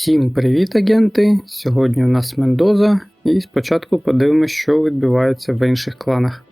Всім привіт, агенти! Сьогодні у нас Мендоза, і спочатку подивимося, що відбувається в інших кланах.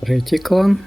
Третій клан.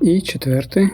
І четвертий.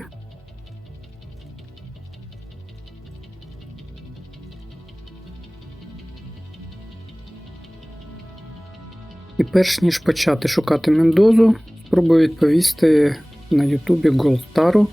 І перш ніж почати шукати Мендозу, спробую відповісти на Ютубі Голдтару.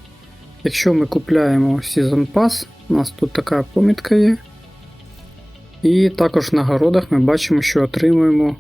Якщо ми купляємо Season Pass, у нас тут така помітка є. І також в нагородах ми бачимо, що отримуємо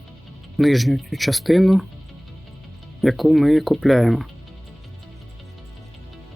нижню цю частину, яку ми купляємо.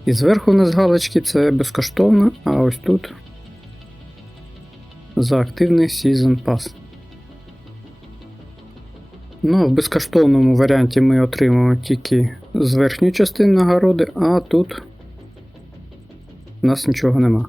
І зверху у нас галочки це безкоштовно, а ось тут за активний Season Pass. Ну, в безкоштовному варіанті ми отримуємо тільки з верхньої частини нагороди, а тут у нас нічого нема.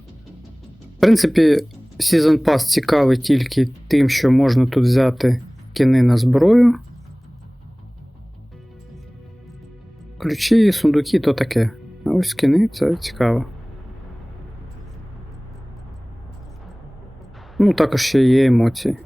В принципі, Season Pass цікавий тільки тим, що можна тут взяти кини на зброю. Ключі, сундуки то таке. А ось скини це цікаво. Ну, також ще є емоції.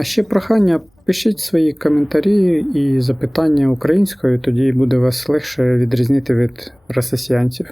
А ще прохання, пишіть свої коментарі і запитання українською, тоді буде вас легше відрізнити від росіянців.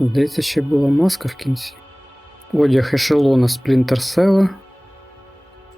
Здається, ще була маска в кінці. Одяг ешелона Splinter Cell.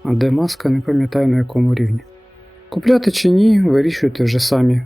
А де маска, не пам'ятаю на якому рівні. Купляти чи ні, вирішуйте вже самі.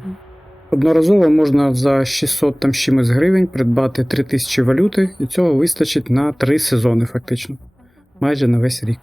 Одноразово можна за 600 там чимось гривень придбати 3000 валюти, і цього вистачить на 3 сезони, фактично. Майже на весь рік.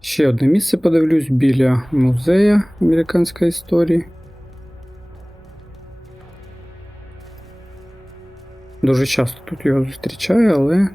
Ще одне місце подивлюсь біля музея американської історії. Дуже часто тут його зустрічаю, але.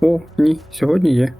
О, ні, сьогодні є.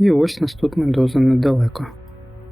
І ось нас тут Мендоза недалеко.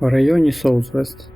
В районі Соузвест.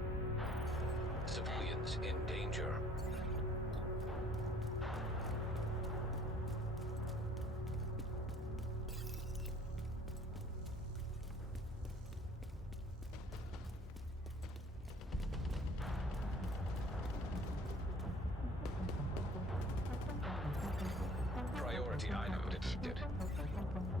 Priority item detected.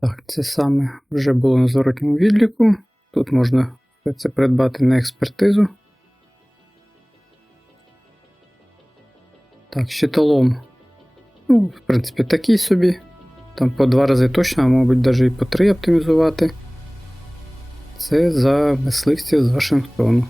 Так, це саме вже було на зворотньому відліку. Тут можна це придбати на експертизу. Так, щитолом. Ну, в принципі, такий собі. Там по два рази точно, а мабуть, навіть і по три оптимізувати. Це за мисливців з Вашингтону.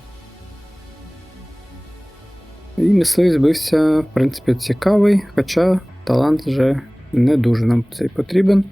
І мисливець бився, в принципі, цікавий, хоча талант вже не дуже нам цей потрібен.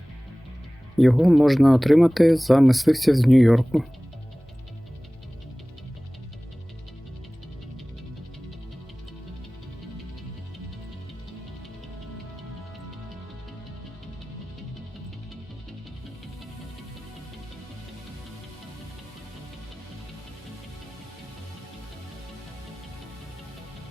Його можна отримати за мисливців з Нью-Йорку.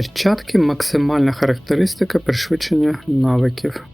Перчатки максимальна характеристика пришвидшення навиків.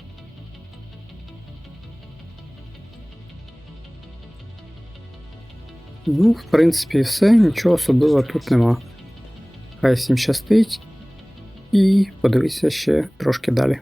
Ну, в принципі, все, нічого особливого тут нема. Хай всім щастить. І подивися ще трошки далі.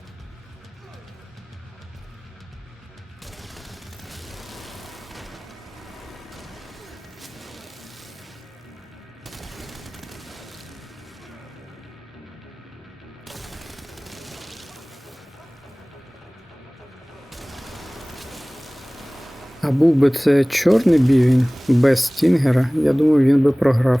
А був би це чорний бівень без стінгера, я думаю, він би програв.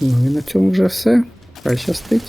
Ну і на цьому вже все. Хай щастить.